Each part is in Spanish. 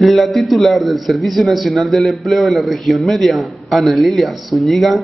La titular del Servicio Nacional del Empleo de la región media, Ana Lilia Zúñiga,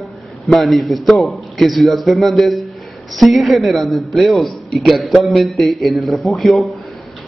manifestó que Ciudad Fernández sigue generando empleos y que actualmente en el refugio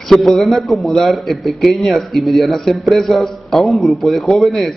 se podrán acomodar en pequeñas y medianas empresas a un grupo de jóvenes.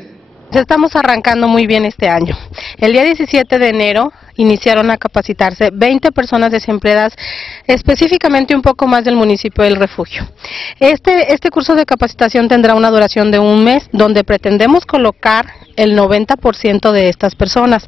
Estamos arrancando muy bien este año. El día 17 de enero iniciaron a capacitarse 20 personas desempleadas, específicamente un poco más del municipio del refugio. Este, este curso de capacitación tendrá una duración de un mes, donde pretendemos colocar el 90% de estas personas.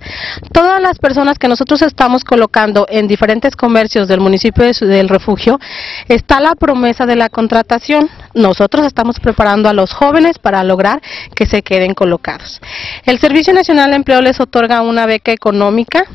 Todas las personas que nosotros estamos colocando en diferentes comercios del municipio del refugio, está la promesa de la contratación. Nosotros estamos preparando a los jóvenes para lograr que se queden colocados. El Servicio Nacional de Empleo les otorga una beca económica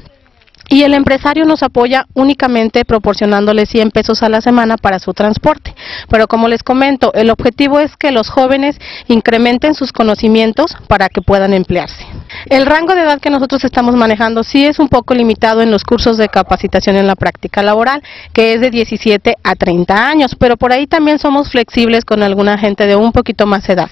y el empresario nos apoya únicamente proporcionándole 100 pesos a la semana para su transporte. Pero como les comento, el objetivo es que los jóvenes incrementen sus conocimientos para que puedan emplearse. El rango de edad que nosotros estamos manejando sí es un poco limitado en los cursos de capacitación en la práctica laboral, que es de 17 a 30 años, pero por ahí también somos flexibles con alguna gente de un poquito más edad.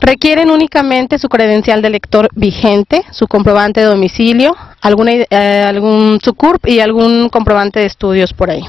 Requieren únicamente su credencial de lector vigente, su comprobante de domicilio, alguna, eh, algún SUCURP y algún comprobante de estudios por ahí.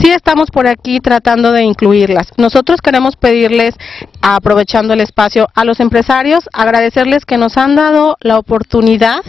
Sí estamos por aquí tratando de incluirlas. Nosotros queremos pedirles, aprovechando el espacio, a los empresarios, agradecerles que nos han dado la oportunidad,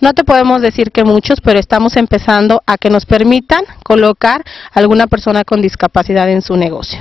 no te podemos decir que muchos, pero estamos empezando a que nos permitan colocar alguna persona con discapacidad en su negocio.